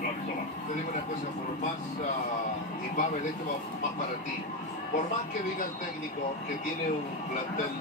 Te digo una cosa, por más, ah, y Pavel, esto va más para ti. Por más que diga el técnico que tiene un plantel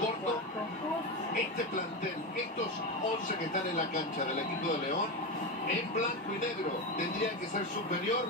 corto, este plantel, estos 11 que están en la cancha del equipo de León, en blanco y negro, tendrían que ser superior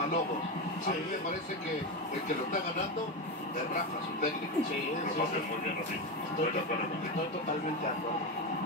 a Lobos. A mí me parece que el que lo está ganando es Rafa, su técnico. Sí, Lo sí, hace sí. muy bien, Rafita. Estoy, totalmente de acuerdo.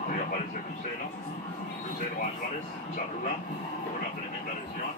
Ahí aparece Crucero. Crucero Álvarez, Charrúa, con una tremenda lesión.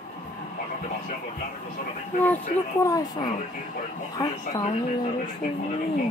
Balón demasiado largo solamente. What? Crucero. Look what I found. venir por el fondo I found a letter for equipo de los me.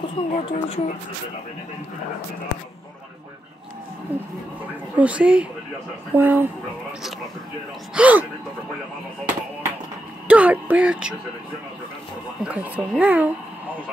What's wrong with the shirt? Desde la Benemérita Universidad Autónoma de Puebla. Tuvimos el You see? registro de Elías Hernández, Well. jugadorazo del patrullero. Elemento que fue llamado como a oro Die, bitch! de selección nacional por Juan Okay, so now,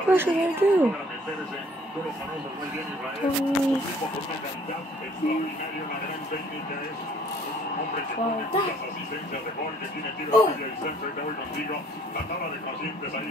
what should I do?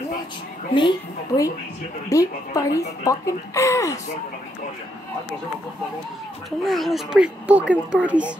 Watch me 1.17, break Big Buddy's fucking ass. gol con la victoria. Alto 0.12, 50, So now let's 0, break fucking 1.12, Buddy's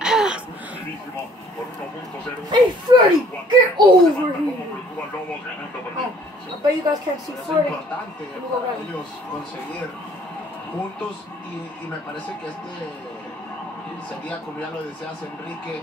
ass. rapidísimo, por 1.01. Hey, Freddy, get over here. Mí. I bet you guys can't see Es importante para ellos conseguir puntos y, y me parece que este sería, como ya lo deseas, Enrique,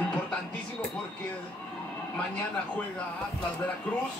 importantísimo porque mañana juega Atlas Veracruz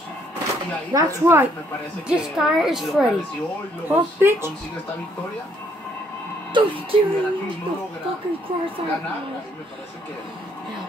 y ahí That's right. me parece This que guy is Freddy. clave. Si hoy consigue esta victoria, Don't y dare Veracruz no logra fucking cross on ganar, me. ahí me parece que Yeah,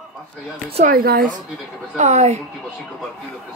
Sorry, guys. I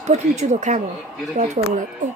Put me to the camera. That's why I'm like, oh.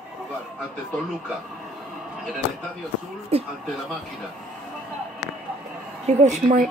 Here goes my.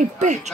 Hey, bitch.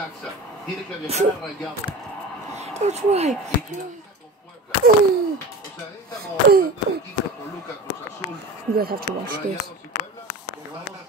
That's right. You guys have to watch this.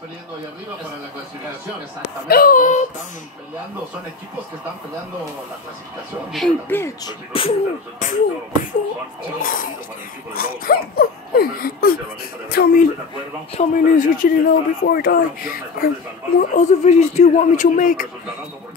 Peleando ahí arriba para la clasificación. Exactamente, todos están peleando, son equipos que están peleando la clasificación. Hey, bitch. Los cinco primeros resultados de oro bonito son oro bonito para el equipo de Lobos. ¿no? Tell me- ¿Estoy de acuerdo? Tell me news what you need to know before I die. And what other videos do you want me to make?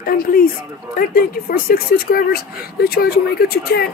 And please, and thank you for six subscribers. Let's try to make it to ten.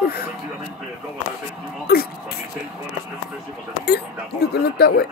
Ofensivamente, Lobos es séptimo, con 16 goles, es décimo segundo con 14. You can look that way.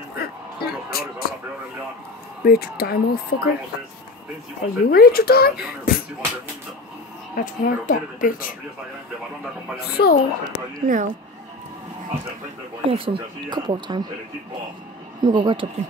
León. Bitch, die, motherfucker. Are you segundo, ready to die? That's what I thought, bitch. So, now, have some couple of time. equipo I'm gonna go get something.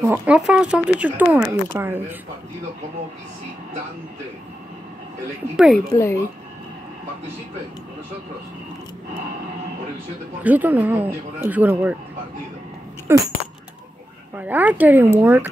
Well, I found something to throw at you guys. Beyblade. You don't know how it's gonna work. But that didn't work.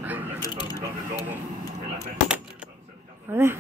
Puebla,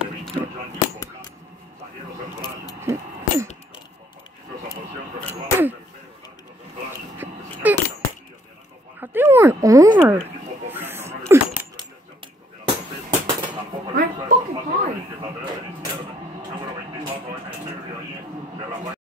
que es la ciudad